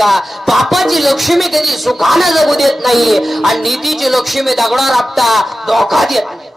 पापाची लक्ष्मी कधी सुखानं जगू देत नाही आणि नीतीची लक्ष्मी दगडावर राबता धोका देत नाही.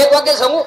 एक वाक्य सांगू?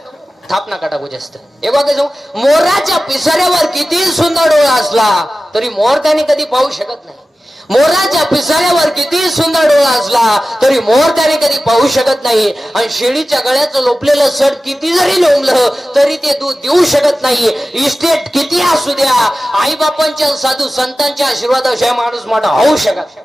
थापना नका टाकू जास्त एक वाक्य सांगू? मोराच्या पिसऱ्यावर किती सुंदर डोळा असला तरी मोर त्याने कधी पाहू शकत नाही. मोराच्या पिसाऱ्यावर किती सुंदर डोळा असला तरी मोर त्याने कधी पाहू शकत नाही. आणि शेळीच्या गळ्याचं लोपलेलं सड किती जरी लोंबलं तरी ते दूध देऊ शकत नाही. इस्टेट किती असू द्या. आई बापांच्या साधू संतांच्या आशीर्वादाशिवाय माणूस मोठा होऊ शकत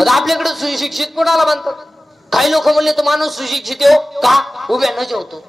आता आपल्याकडे सुशिक्षित कोणाला म्हणतात? काही लोक म्हणले तो माणूस सुशिक्षित हो. का? उभ्या न जेवतो.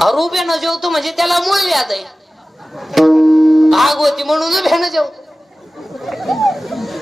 अरे उभ्या न जेवतो म्हणजे त्याला मूळ व्याध आहे. आग होती म्हणून उभ्या न जेवतो.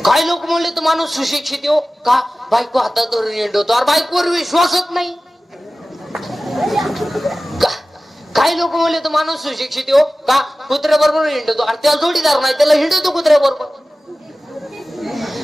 काही लोक म्हणले तो माणूस सुशिक्षित हो. का? बायको हातात धरून येतो अरे बायकोवर विश्वासच नाही. काही लोक म्हणले तो माणूस सुशिक्षित हो. का? कुत्र्या बरोबर हिंडतो अरे त्याला जोडीदार नाही त्याला हिंडतो कुत्र्या बरोबर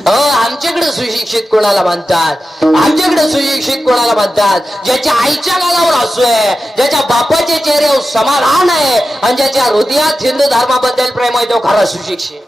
हो आमच्याकडे सुशिक्षित कोणाला म्हणतात? आमच्याकडे सुशिक्षित कोणाला म्हणतात? ज्याच्या आईच्या गालावर हसू आहे ज्याच्या बापाच्या चेहऱ्यावर समाधान आहे आणि ज्याच्या हृदयात हिंदू धर्माबद्दल प्रेम आहे तो खरा सुशिक्षित.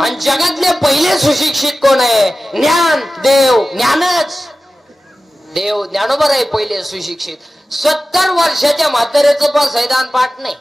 आणि जगातले पहिले सुशिक्षित कोण आहे? ज्ञान देव ज्ञानच. देव ज्ञानोबर आहे पहिले सुशिक्षित. सत्तर वर्षाच्या म्हाताऱ्याचं पण सैदान पाठ नाही.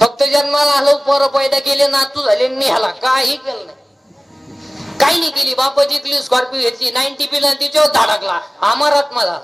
फक्त जन्माला आलो पोरं पैदा केले नातू झाले निघाला काही केलं नाही. काही नाही केली. बापा जिंकली स्कॉर्पिओ घेतली नाईन्टी पिला तिच्यावर धडकला अमरात्मा झाला.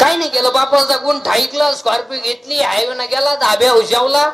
काही नाही केलं. बापाचा गुण ठाईकला स्कॉर्पिओ घेतली हायवेनं गेला धाब्या उशावला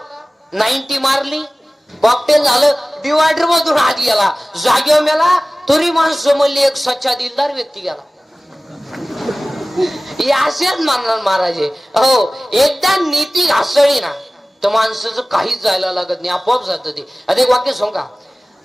नाईन्टी मारली. कॉकटेल झालं डिवायडर मधून हात गेला. जागेवर मेला तरी माणसं म्हणली एक सच्चा दिलदार व्यक्ती गेला. असेच मानणार महाराज. हो एकदा नीती घासळी ना तर माणसाचं काहीच जायला लागत नाही आपोआप जात ते. आता एक वाक्य सांग का?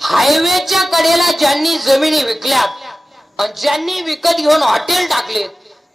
हायवेच्या कडेला ज्यांनी जमिनी विकल्यात आणि ज्यांनी विकत घेऊन हॉटेल टाकले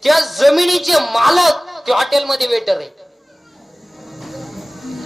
त्या जमिनीचे मालक ते हॉटेलमध्ये वेटर आहे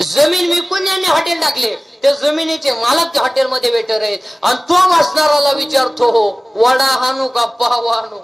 जमीन विकून ज्यांनी हॉटेल टाकले. त्या जमिनीचे मालक त्या हॉटेलमध्ये वेटर आहेत. आणि तो वाचणाराला विचारतो हो वडा हानू का पाव हानू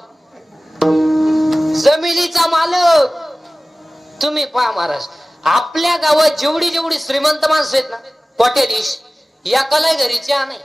जमिनीचा मालक तुम्ही पहा महाराज आपल्या गावात जेवढी जेवढी श्रीमंत माणसं आहेत ना कोट्याधीश या कलाय घरी चहा नाही.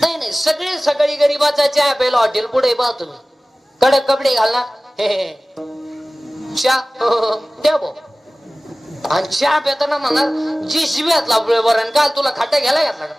नाही नाही सगळे सगळी गरीबाचा चहा पहिला हॉटेल पुढे पहा तुम्ही? कडक कपडे घालणार? हे हे. चहा हो, हो, हो द्या भाऊ आणि चहा पेताना म्हणणार जी शिव्यातला बरं का तुला खाट्या घ्यायला घातला का?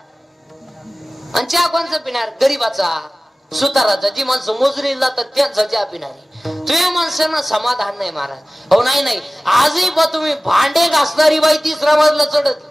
आणि चहा कोणचा पिणार? गरीबाचा सुताराचा. जी माणसं मोजरी जातात त्यांचा चहा पिणारी. तुझ्या माणसांना समाधान नाही महाराज. हो नाही नाही. आजही बा तुम्ही भांडे घासणारी बाई तिसरा मजला चढत.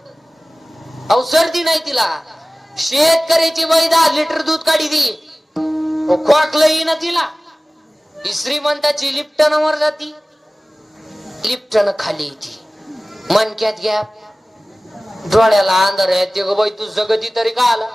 अहो सर्दी नाही तिला. शेतकऱ्याची बाई दहा लिटर दूध काढी दी खोकलं ना तिला. ही श्रीमंताची लिप्टन वर जाती. लिप्टन खाली येते. मनक्यात घ्या. डोळ्याला अंधार आहे. ते गो बाई तू जगती तरी का आला?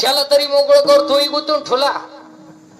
त्याला तरी मोकळं कर तोही गुतून ठुला.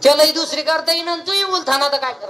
त्यालाही दुसरी करता येईन तूही बोलताना तर काय कर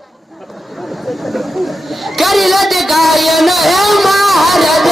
करील ते गायन हे महाराज.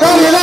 करील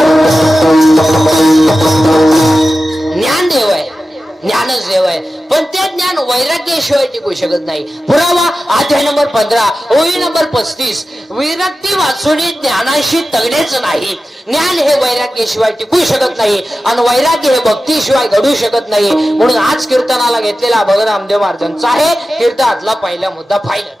शकत नाही. पुरावा अध्याय नंबर पंधरा ओळी नंबर पस्तीस. विरक्ती वाचून ज्ञानाशी तगडेच नाही. ज्ञान हे वैराग्याशिवाय टिकू शकत नाही आणि वैराग्य हे भक्तीशिवाय घडू शकत नाही. म्हणून आज कीर्तनाला घेतलेला भगत रामदेव महाराजांचा आहे. कीर्तनातला पहिला मुद्दा फायनल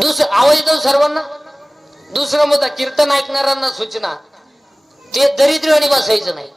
दुसरं आवाज येतो सर्वांना. दुसरा मुद्दा कीर्तन ऐकणाऱ्यांना सूचना. ते दरिद्र आणि बसायचं नाही.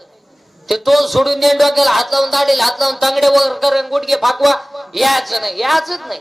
ते तोंड सोडून देऊन डोक्याला हात लावून दाढीला हात लावून तांगडे वगैरे करून गुडघे फाकवा. यायचं नाही याच नाही.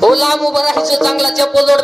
हो लांब उभं राहायचं चांगला चप्पल जोड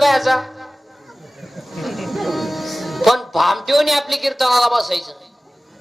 पण भामटेवणी आपली कीर्तनाला बसायचं नाही.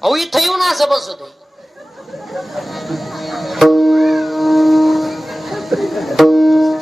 अहो इथं येऊन असं बसतो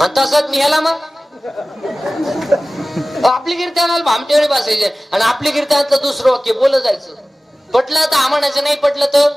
आणि तसंच निघाला मग? आपली कीर्तनाला भामटेवणी बसायचे. आणि आपली कीर्तनातलं दुसरं वाक्य बोलत जायचं. पटलं तर म्हणायचं नाही पटलं तर?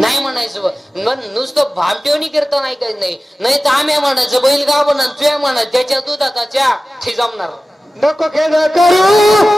नाही म्हणायचं. मग नुसतं भामटेवणी कीर्तन ऐकायचं नाही. नाही तर आम्ही म्हणायचं बैल गाव म्हणा तुया म्हणा त्याच्या दुधाचा चहा ते जमणार. नको खेळ करू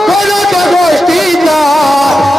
कोणाच्या गोष्टीचा?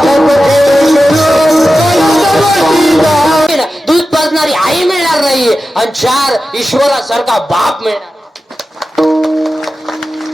नको खेळ करू कोणाच्या गोष्टीचा? दूध पाजणारी आई मिळणार नाही. आणि चार ईश्वरासारखा बाप मिळणार.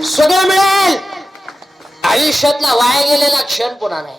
सगळं मिळेल. आयुष्यातला वाया गेलेला क्षण पुन्हा नाही.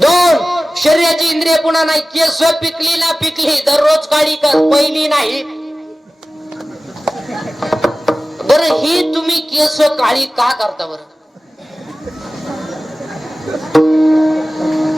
दोन शरीराची इंद्रिय पुन्हा नाही केस पिकली ना पिकली दररोज काळी कर पहिली नाही. बर ही तुम्ही केस काळी का करता बर?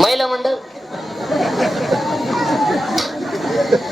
महिला मंडळ?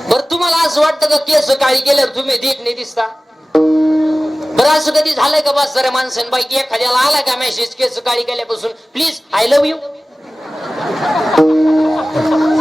बर तुम्हाला असं वाटतं का केस काळी केल्यावर तुम्ही देख नाही दिसता? बरं असं कधी झालंय का बस जरा माणसांपैकी एखाद्याला आला का मेसेज केस काळी केल्यापासून प्लीज आय लव्ह यू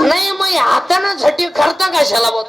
नाही मग हातानं झटी करता कशाला बघ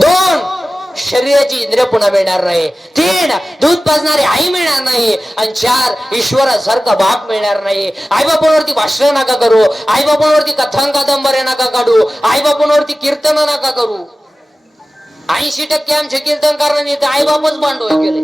दोन शरीराची इंद्रिय पुन्हा मिळणार नाही. तीन दूध पाजणारी आई मिळणार नाही. आणि चार ईश्वरासारखा बाप मिळणार नाही. आई बापांवरती भाषण नका करू. आई बापांवरती कथांग कादंबऱ्या नका काढू. आई बापांवरती कीर्तन नका करू. ऐंशी टक्के आमचे कीर्तनकारांनी तर आई बापच भांडवल केले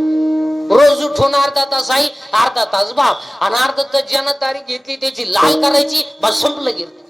रोज उठून अर्धा तास आई अर्धा तास बाप. आणि अर्धा तास ज्यानं तारीख घेतली त्याची लाल करायची बस संपलं कीर्तन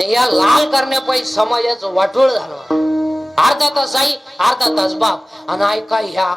या लाल करण्यापायी समाजाचं वाटोळ झालं. अर्धा तास आई अर्धा तास बाप. आणि ऐका ह्या.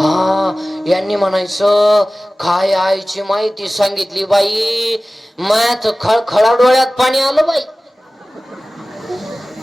हा यांनी म्हणायचं काय आईची माहिती सांगितली बाई? मॅथ खळखळा डोळ्यात पाणी आलं बाई.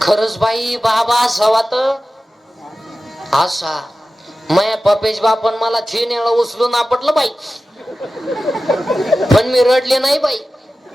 खरंच बाई बाबा असावा तर. असा. माया पपेश बापन मला तीन येळा उचलून आपटलं बाई. पण मी रडले नाही बाई.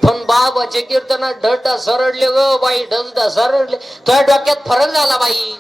पण बाबाचे कीर्तन ढटा सरडले ग बाई ढसडा सरडले. तुझ्या डोक्यात फरक झाला बाई.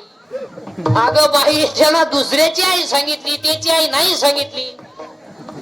अगं बाई ज्यांना दुसऱ्याची आई सांगितली त्याची आई नाही सांगितली.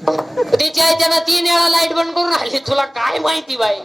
त्याची आई त्यांना तीन वेळा लाइट बंद करून आली तुला काय माहिती बाई?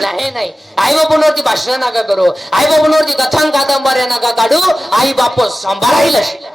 नाही नाही. आई बापांवरती भाषण नका करू. आई बापांवरती कथांग कादंबऱ्या नका काढू. आई बाप सांभाळायला शिकला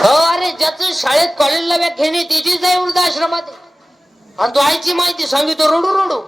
हो अरे ज्याचं शाळेत कॉलेजला व्याख्याने त्याचीच आहे वृद्धाश्रमात. आणि तो आईची माहिती सांगितो रडू रडू.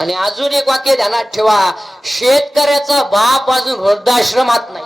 आणि अजून एक वाक्य ध्यानात ठेवा शेतकऱ्याचा बाप अजून वृद्धाश्रमात नाही.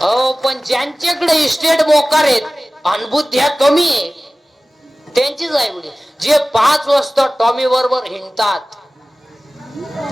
अहो पण ज्यांच्याकडे इस्टेट मोकार आहेत अनबुद्ध्या कमी आहे. त्यांचीच आहे वडील जे पाच वाजता टॉमी बरोबर हिंडतात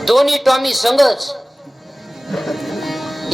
दोन्ही टॉमी संगच.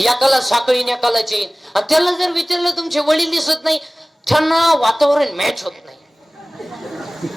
एकाला साखळी आणि एकाला चेन. आणि त्याला जर विचारलं तुमचे वडील दिसत नाही त्यांना वातावरण मॅच होत नाही.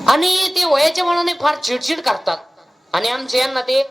आणि ते वयाच्या मनाने फार चिडचिड करतात. आणि आमचे यांना ते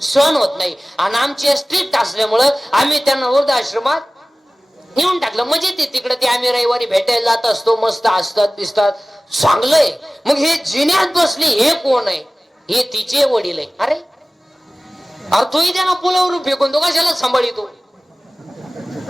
सहन होत नाही. आणि आमचे स्ट्रिक्ट असल्यामुळं आम्ही त्यांना वृद्धाश्रमात नेऊन टाकलं. म्हणजे ते तिकडे ते आम्ही रविवारी भेटायला जात असतो मस्त असतात दिसतात. चांगलंय. मग हे जिन्यात बसले हे कोण आहे? हे तिचे वडील आहे. अरे अरे तोही त्यांना पुलावरून फेकून तो कशाला सांभाळितो?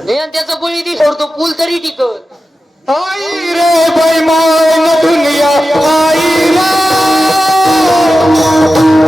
नाही आणि त्याचा बळी ती तो पूल तरी टिकत. आई रे बैमान दुनिया आई रे.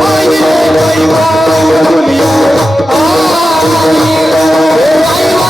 आई रे बैमान दुनिया आई रे.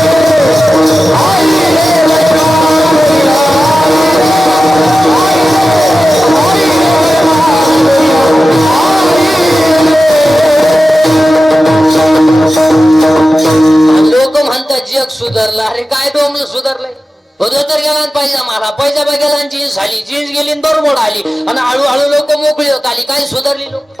सुधारलं. अरे काय डोमलं सुधारलंय? होतो तर गेला आणि पैसा मारा. पैसा गेला जीन्स आली. जीन्स गेली बरोबर आली. आणि हळूहळू लोक मोकळी होत आली. काय सुधारली लोक?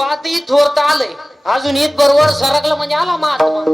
आता इथ थोरता आलंय. अजून ईद बरोबर सरकलं म्हणजे आला महात्मा.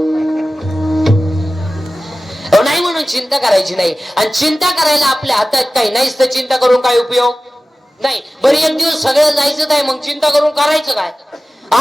नाही म्हणून चिंता करायची नाही. आणि चिंता करायला आपल्या हातात काही नाहीच तर चिंता करून काय उपयोग? नाही. बरी एक दिवस सगळं जायचं काय मग चिंता करून करायचं काय?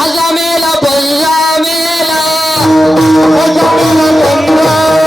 அசமேல பொல்லாமேல